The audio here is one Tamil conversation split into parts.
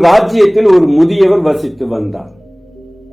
ராஜ்யத்தில் ஒரு முதியவர் வசித்து வந்தார்.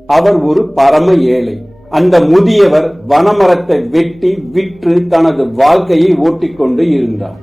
அவர் ஒரு பரம ஏழை. அந்த முதியவர் வனமரத்தை வெட்டி விற்று தனது வாழ்க்கையை ஓட்டிக்கொண்டு இருந்தார்.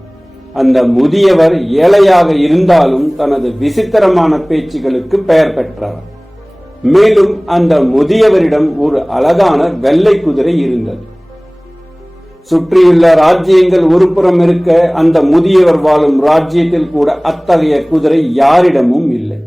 அந்த முதியவர் ஏழையாக இருந்தாலும் தனது விசித்திரமான பேச்சுகளுக்கு பெயர் பெற்றார். மேலும் அந்த முதியவரிடம் ஒரு அழகான வெள்ளை குதிரை இருந்தது. சுற்றியுள்ள ராஜ்யங்கள் ஒரு புறம் இருக்க அந்த முதியவர் வாழும் ராஜ்யத்தில் கூட அத்தகைய குதிரை யாரிடமும் இல்லை.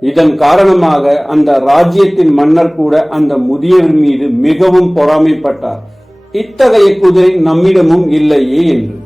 இதன் காரணமாக அந்த ராஜ்யத்தின் மன்னர் கூட அந்த முதியவர் மீது மிகவும் பொறாமைப்பட்டார். இத்தகைய குதிரை நம்மிடமும் இல்லையே என்று.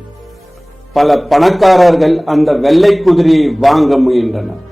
பல பணக்காரர்கள் அந்த வெள்ளை குதிரையை வாங்க முயன்றனர்.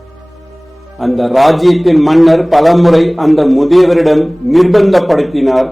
அந்த ராஜ்யத்தின் மன்னர் பலமுறை அந்த முதியவரிடம் நிர்பந்தப்படுத்தினார்.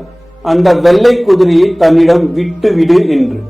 அந்த வெள்ளை குதிரையை தன்னிடம் விட்டு விடு என்று.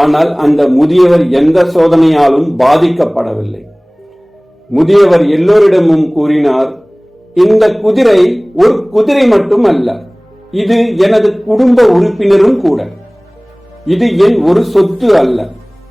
ஆனால் அந்த முதியவர் எந்த சோதனையாலும் பாதிக்கப்படவில்லை. முதியவர் எல்லோரிடமும் கூறினார் இந்த குதிரை ஒரு குதிரை மட்டும் அல்ல இது எனது குடும்ப உறுப்பினரும் கூட. இது என் ஒரு சொத்து அல்ல.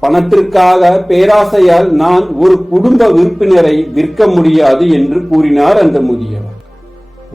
பணத்திற்காக பேராசையால் நான் ஒரு குடும்ப உறுப்பினரை விற்க முடியாது என்று கூறினார் அந்த முதியவர்.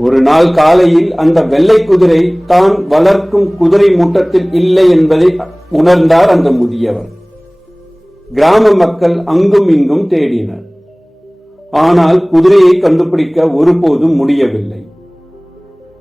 ஒரு நாள் காலையில் அந்த வெள்ளை குதிரை தான் வளர்க்கும் குதிரை மூட்டத்தில் இல்லை என்பதை உணர்ந்தார் அந்த முதியவர். கிராம மக்கள் அங்கும் இங்கும் தேடினர். ஆனால் குதிரையை கண்டுபிடிக்க ஒருபோதும் முடியவில்லை.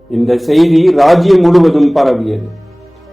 இந்த செய்தி ராஜ்யம் முழுவதும் பரவியது.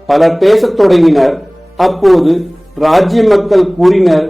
பலர் பேசத் தொடங்கினர். அப்போது ராஜ்ய மக்கள் கூறினர்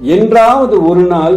என்றாவது ஒரு நாள்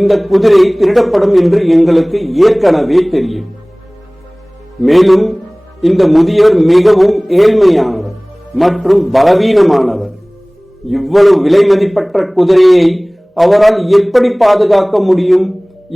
இந்த குதிரை திருடப்படும் என்று எங்களுக்கு ஏற்கனவே தெரியும். மேலும் இந்த முதியவர் மிகவும் ஏழ்மையானவர் மற்றும் பலவீனமானவர். இவ்வளவு விலை மதிப்பற்ற குதிரையை அவரால் எப்படி பாதுகாக்க முடியும்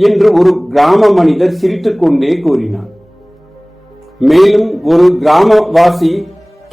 என்று ஒரு கிராம மனிதர் சிரித்துக்கொண்டே கூறினார். மேலும் ஒரு கிராமவாசி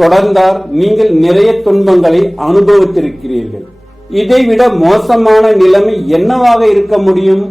தொடர்ந்தார் நீங்கள் நிறைய துன்பங்களை அனுபவித்திருக்கிறீர்கள். இதைவிட மோசமான நிலைமை என்னவாக இருக்க முடியும்?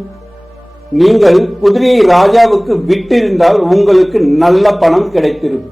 நீங்கள் குதிரையை ராஜாவுக்கு விட்டிருந்தால் உங்களுக்கு நல்ல பணம் கிடைத்திருக்கும்.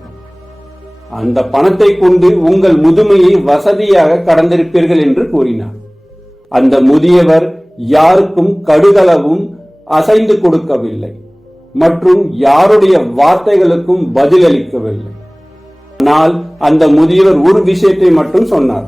அந்த பணத்தை கொண்டு உங்கள் முதுமையை வசதியாக கடந்திருப்பீர்கள் என்று கூறினார். அந்த முதியவர் யாருக்கும் கடுகளவும் அசைந்து கொடுக்கவில்லை மற்றும் யாருடைய வார்த்தைகளுக்கும் பதிலளிக்கவில்லை. ஆனால் அந்த முதியவர் ஒரு விஷயத்தை மட்டும் சொன்னார்.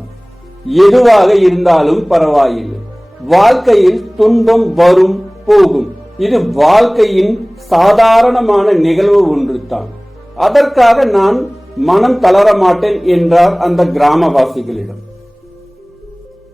எதுவாக இருந்தாலும் பரவாயில்லை. வாழ்க்கையில் துன்பம் வரும் போகும். இது வாழ்க்கையின் சாதாரணமான நிகழ்வு ஒன்று தான் அதற்காக நான் மனம் தளர மாட்டேன் என்றார் அந்த கிராமவாசிகளிடம்.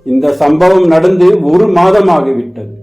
இந்த சம்பவம் நடந்து ஒரு மாதமாகிவிட்டது.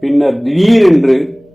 பின்னர் திடீரென்று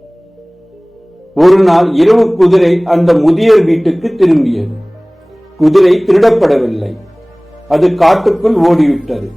ஒரு நாள் இரவு குதிரை அந்த முதியர் வீட்டுக்கு திரும்பியது. குதிரை திருடப்படவில்லை. அது காட்டுக்குள் ஓடிவிட்டது.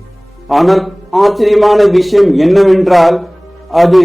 ஆனால் ஆச்சரியமான விஷயம் என்னவென்றால் அது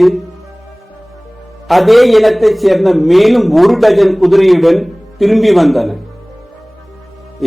அதே இனத்தைச் சேர்ந்த மேலும் ஒரு டஜன் குதிரையுடன் திரும்பி வந்தன.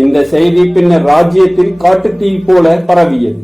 இந்த செய்தி பின்னர் ராஜ்யத்தில் காட்டுத்தீ போல பரவியது.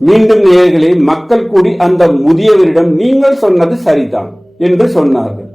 மீண்டும் நேர்களே மக்கள் கூடி அந்த முதியவரிடம் நீங்கள் சொன்னது சரிதான் என்று சொன்னார்கள்.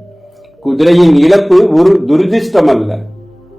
குதிரையின் இழப்பு ஒரு துரதிருஷ்டம் அல்ல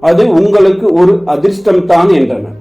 அது உங்களுக்கு ஒரு அதிர்ஷ்டம் தான் என்றனர்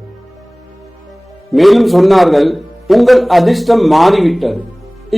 மேலும் சொன்னார்கள் உங்கள் அதிர்ஷ்டம் மாறிவிட்டது.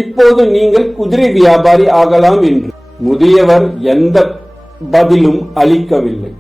இப்போது நீங்கள் குதிரை வியாபாரி ஆகலாம் என்று. முதியவர் எந்த பதிலும் அளிக்கவில்லை.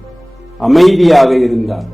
அமைதியாக இருந்தார்.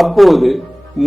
அப்போது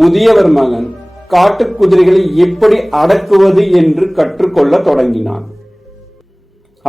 முதியவர் மகன் காட்டு குதிரைகளை எப்படி அடக்குவது என்று கற்றுக்கொள்ள தொடங்கினான்.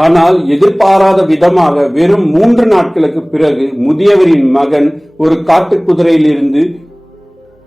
ஆனால் எதிர்பாராத விதமாக வெறும் மூன்று நாட்களுக்கு பிறகு முதியவரின் மகன் ஒரு காட்டு குதிரையிலிருந்து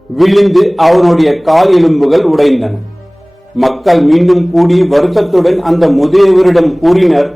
விழுந்து அவனுடைய கால் எலும்புகள் உடைந்தன. மக்கள் மீண்டும் கூடி வருத்தத்துடன் அந்த முதியவரிடம் கூறினர்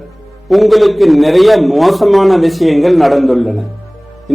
உங்களுக்கு நிறைய மோசமான விஷயங்கள் நடந்துள்ளன.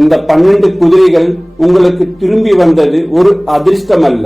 இந்த பன்னெண்டு குதிரைகள் உங்களுக்கு திரும்பி வந்தது ஒரு அதிர்ஷ்டம் அல்ல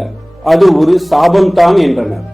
அது ஒரு சாபம்தான் என்றனர்.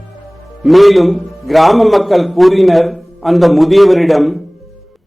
மேலும் கிராம மக்கள் கூறினர் அந்த முதியவரிடம்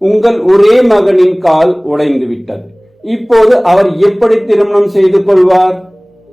உங்கள் ஒரே மகனின் கால் உடைந்து விட்டது இப்போது அவர் எப்படி திருமணம் செய்து கொள்வார்?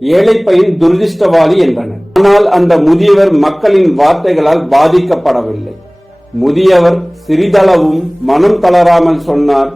ஏழை பையன் துரதிர்ஷ்டவாளி என்றனர். ஆனால் அந்த முதியவர் மக்களின் வார்த்தைகளால் பாதிக்கப்படவில்லை. முதியவர் சிறிதளவும் மனம் தளராமல் சொன்னார்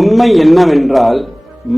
உண்மை என்னவென்றால்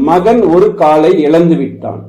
மகன் ஒரு காலை இழந்து விட்டான்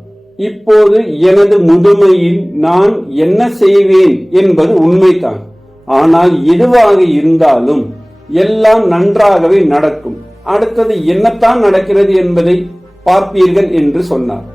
இப்போது எனது முதுமையில் நான் என்ன செய்வேன் என்பது உண்மைதான். ஆனால் எதுவாக இருந்தாலும் எல்லாம் நன்றாகவே நடக்கும். அடுத்தது என்னத்தான் நடக்கிறது என்பதை பார்ப்பீர்கள் என்று சொன்னார்.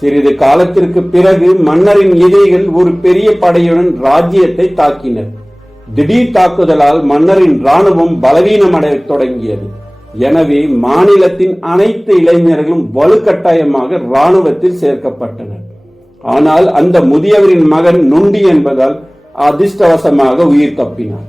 சிறிது காலத்திற்கு பிறகு மன்னரின் எதிரிகள் ஒரு பெரிய படையுடன் ராஜ்யத்தை தாக்கினர். திடீர் தாக்குதலால் மன்னரின் ராணுவம் பலவீனமடைய தொடங்கியது. எனவே மாநிலத்தின் அனைத்து இளைஞர்களும் வலுக்கட்டாயமாக ராணுவத்தில் சேர்க்கப்பட்டனர். ஆனால் அந்த முதியவரின் மகன் நொண்டி என்பதால் அதிர்ஷ்டவசமாக உயிர் தப்பினார்.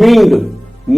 மீண்டும்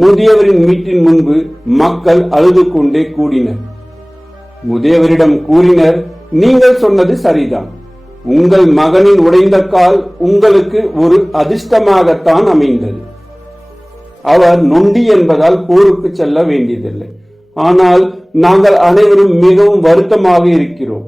முதியவரின் வீட்டின் முன்பு மக்கள் அழுது கொண்டே கூடினர். முதியவரிடம் கூறினர் நீங்கள் சொன்னது சரிதான். உங்கள் மகனின் உடைந்த கால் உங்களுக்கு ஒரு அதிர்ஷ்டமாகத்தான் அமைந்தது. அவர் நொண்டி என்பதால் போருக்கு செல்ல வேண்டியதில்லை. ஆனால் நாங்கள் அனைவரும் மிகவும் வருத்தமாக இருக்கிறோம்.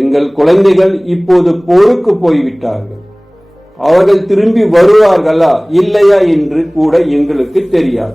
எங்கள் குழந்தைகள் இப்போது போருக்கு போய்விட்டார்கள். அவர்கள் திரும்பி வருவார்களா? இல்லையா என்று கூட எங்களுக்கு தெரியாது.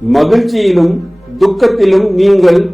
மகிழ்ச்சியிலும் துக்கத்திலும் நீங்கள்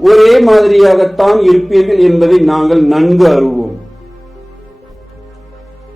ஒரே மாதிரியாகத்தான் இருப்பீர்கள் என்பதை நாங்கள் நன்கு அறிவோம்.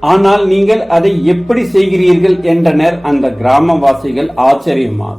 ஆனால் நீங்கள் அதை எப்படி செய்கிறீர்கள் என்றனர் அந்த கிராமவாசிகள் ஆச்சரியமாக.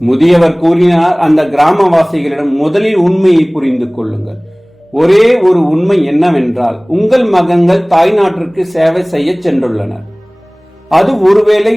முதியவர் கூறினார் அந்த கிராமவாசிகளிடம் முதலில் உண்மையை புரிந்து கொள்ளுங்கள். ஒரே ஒரு உண்மை என்னவென்றால் உங்கள் மகன்கள் தாய்நாட்டிற்கு சேவை செய்ய சென்றுள்ளனர். அது ஒருவேளை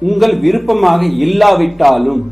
உங்கள் விருப்பமாக இல்லாவிட்டாலும்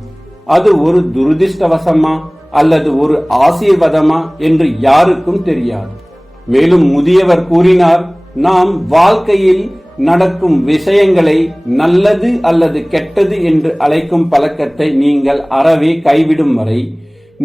அது ஒரு துரதிர்ஷ்டவசமா அல்லது ஒரு ஆசீர்வாதமா என்று யாருக்கும் தெரியாது. மேலும் முதியவர் கூறினார் நாம் வாழ்க்கையில் நடக்கும் விஷயங்களை நல்லது அல்லது கெட்டது என்று அழைக்கும் பழக்கத்தை நீங்கள் அறவே கைவிடும் வரை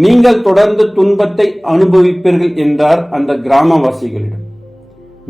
நீங்கள் தொடர்ந்து துன்பத்தை அனுபவிப்பீர்கள் என்றார் அந்த கிராமவாசிகளிடம்.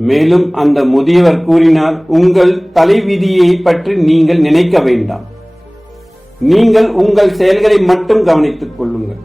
மேலும் அந்த முதியவர் கூறினார் உங்கள் தலைவிதியை பற்றி நீங்கள் நினைக்க வேண்டாம். நீங்கள் உங்கள் செயல்களை மட்டும் கவனித்துக் கொள்ளுங்கள்.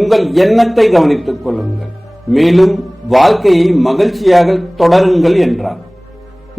உங்கள் எண்ணத்தை கவனித்துக் கொள்ளுங்கள். மேலும் வாழ்க்கையை மகிழ்ச்சியாக தொடருங்கள் என்றார்.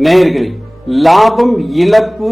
நேயர்களே லாபம் இழப்பு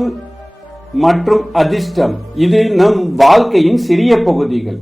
மற்றும் அதிர்ஷ்டம் இது நம் வாழ்க்கையின் சிறிய பகுதிகள்.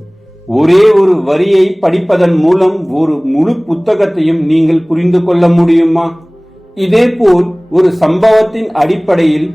ஒரே ஒரு வரியை படிப்பதன் மூலம் ஒரு முழு புத்தகத்தையும் நீங்கள் புரிந்து கொள்ள முடியுமா? இதேபோல் ஒரு சம்பவத்தின் அடிப்படையில்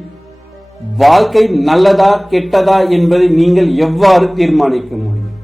வாழ்க்கை நல்லதா கெட்டதா என்பதை நீங்கள் எவ்வாறு தீர்மானிக்க முடியும்?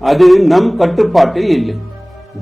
அது நம் கட்டுப்பாட்டில் இல்லை.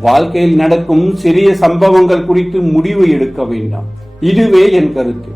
வாழ்க்கையில் நடக்கும் சிறிய சம்பவங்கள் குறித்து முடிவு எடுக்க வேண்டாம். இதுவே என் கருத்து.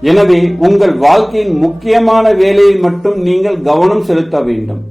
எனவே உங்கள் வாழ்க்கையின் முக்கியமான வேலையை மட்டும் நீங்கள் கவனம் செலுத்த வேண்டும்.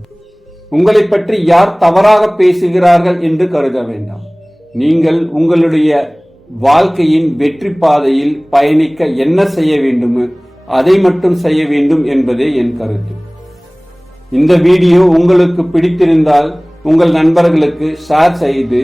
உங்களை பற்றி யார் தவறாக பேசுகிறார்கள் என்று கருத வேண்டாம். நீங்கள் உங்களுடைய வாழ்க்கையின் வெற்றி பாதையில் பயணிக்க என்ன செய்ய வேண்டுமோ அதை மட்டும் செய்ய வேண்டும் என்பதே என் கருத்து. இந்த வீடியோ உங்களுக்கு பிடித்திருந்தால் உங்கள் நண்பர்களுக்கு ஷேர் செய்து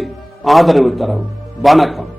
ஆதரவு தரவும். வணக்கம்.